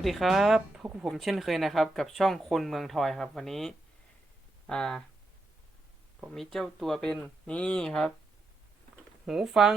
วัสดีครับพบกับผมเช่นเคยนะครับ กับช่องคนเมืองทอยครับ วันนี้ อ่า ผมมีเจ้าตัวเป็นนี่ครับ หูฟัง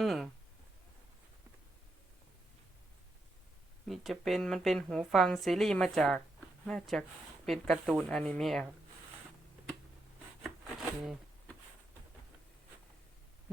นี่จะเป็นมันเป็นหูฟังซีรีส์มาจากน่าจะเป็นการ์ตูนอนิเมะครับนี่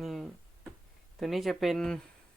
นี่ ตัวนี้จะเป็น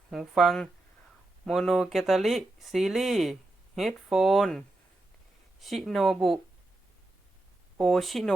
หูฟังโมโนเกตาลิซีรีส์ เฮดโฟน ชิโนบุ โอชิโน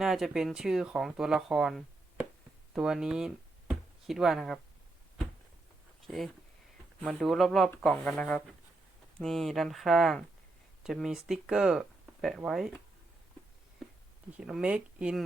น่าจะเป็นชื่อของตัวละคร ตัวนี้คิดว่านะครับ โอเค มาดูรอบๆกล่องกันนะครับ นี่ด้านข้าง จะมีสติกเกอร์แปะไว้ ที่เขียนว่า make in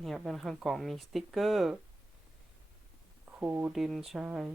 เนี่ยด้านข้างกล่องมีสติกเกอร์คูดินชัย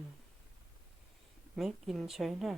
make in China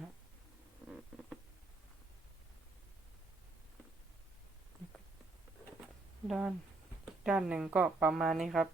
ด้านด้านหนึ่งก็ประมาณนี้ครับ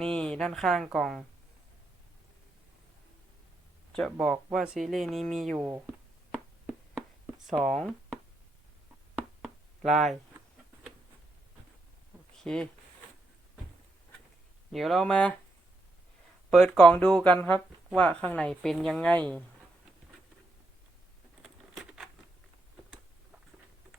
นี่ด้านข้างกล่อง จะบอกว่าซีรีส์นี้มีอยู่สองลาย โอเค เดี๋ยวเรามา เปิดกล่องดูกันครับว่าข้างในเป็นยังไง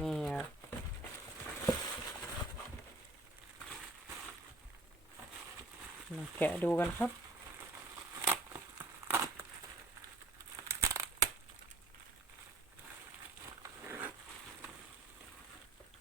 นี่ครับมาแกะดูกันครับ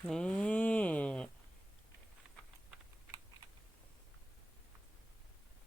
นี่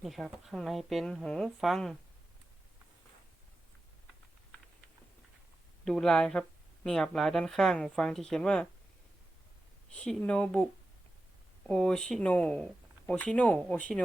นี่ครับ ข้างในเป็นหูฟัง ดูลายครับ นี่ครับลายด้านข้างหูฟังที่เขียนว่าชิโนบุโอชิโนโอชิโนโอชิโน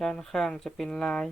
ด้านข้างจะเป็นลาย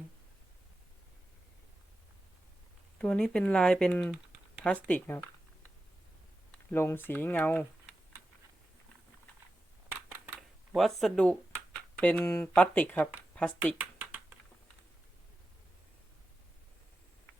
ตัวนี้เป็นลายเป็นพลาสติกครับ ลงสีเงา วัสดุ เป็นพลาสติกครับพลาสติก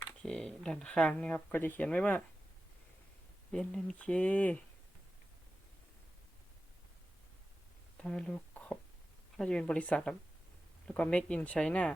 โอเคด้านข้างนี่ครับ ก็จะเขียนไว้ว่า NNK ทารุคน่าจะเป็นบริษัทครับ แล้วก็ Make in China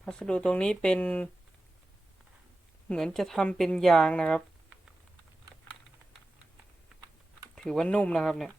พัสดุตรงนี้เป็น เหมือนจะทำเป็นยางนะครับ ถือว่านุ่มนะครับเนี่ย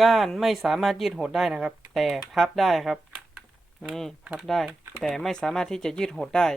ก้านไม่สามารถยืดหดได้นะครับ แต่พับได้ครับ นี่พับได้ แต่ไม่สามารถที่จะยืดหดได้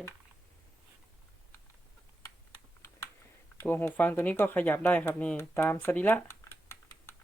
ตัวหูฟังตัวนี้ก็ขยับได้ครับนี่ ตามสรีระ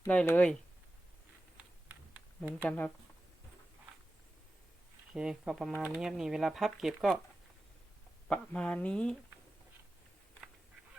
ได้เลย เหมือนกันครับโอเคก็ประมาณนี้ครับนี่เวลาพับเก็บก็ประมาณนี้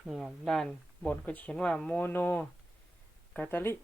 นี่ครับด้านบนก็เขียนว่าโมโนกาตาลิ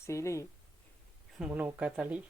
ซีรีโมโนกาตาลิ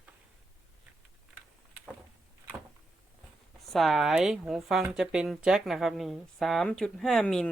สายหูฟังจะเป็นแจ็คนะครับนี่สามจุดห้ามิล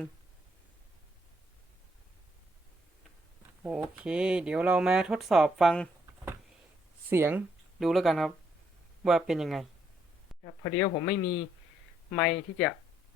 โอเค เดี๋ยวเรามาทดสอบฟังเสียงดูแล้วกันครับ ว่าเป็นยังไงครับพอดีผมไม่มีไมค์ที่จะ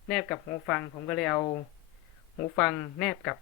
แนบกับหูฟัง ผมก็เลยเอาหูฟังแนบกับ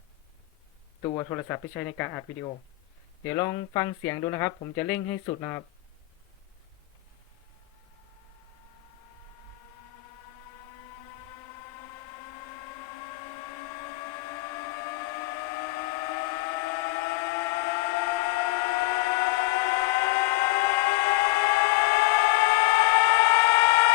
ตัวโทรศัพท์ที่ใช้ในการอัดวิดีโอ เดี๋ยวลองฟังเสียงดูนะครับ ผมจะเร่งให้สุดนะครับ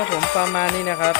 โอเครับผมประมาณนี้นะครับ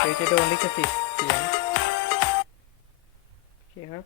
เดี๋ยวจะโดนลิขสิทธิ์เสียงโอเคครับ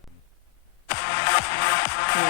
นี่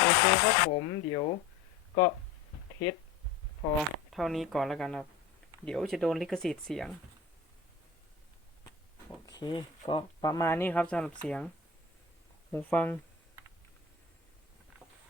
โอเคครับผมเดี๋ยวก็เทสพอเท่านี้ก่อนแล้วกันครับ เดี๋ยวจะโดนลิขสิทธิ์เสียง เคก็ประมาณนี้ครับสำหรับเสียงหูฟัง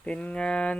เป็นงาน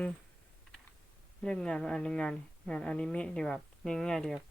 เรียกงานอะไรงานงานอนิเมะดีกว่าง่ายๆดีครับ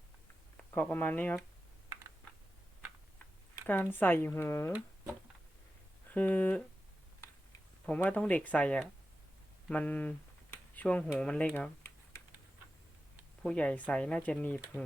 ก็ประมาณนี้ครับ การใส่หูคือ ผมว่าต้องเด็กใส่อะ มันช่วงหูมันเล็กครับ ผู้ใหญ่ใส่น่าจะหนีบหู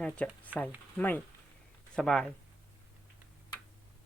น่าจะใส่ไม่สบาย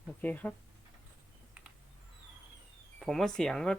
โอเคครับ ผมว่าเสียงก็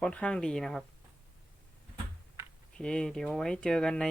ค่อนข้างดีนะครับ โอเค เดี๋ยวไว้เจอกันใน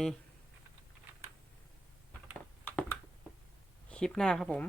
คลิปหน้าครับผม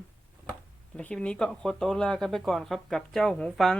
และคลิปนี้ก็โคโตวลากันไปก่อนครับ กับเจ้าหูฟัง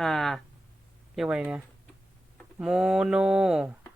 อ่า เรียกว่าไงเนี่ย โมโน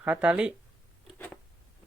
คาตาลิ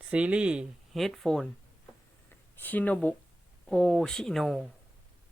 ซีรีส์เฮดโฟนชิโนบุโอชิโน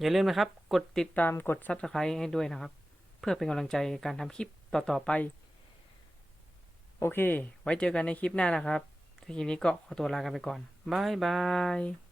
อย่าลืมนะครับ กดติดตามกด Subscribe ให้ด้วยนะครับ เพื่อเป็นกำลังใจในการทำคลิปต่อๆไป โอเค ไว้เจอกันในคลิปหน้านะครับทีนี้ก็ขอตัวลากันไปก่อนบายบาย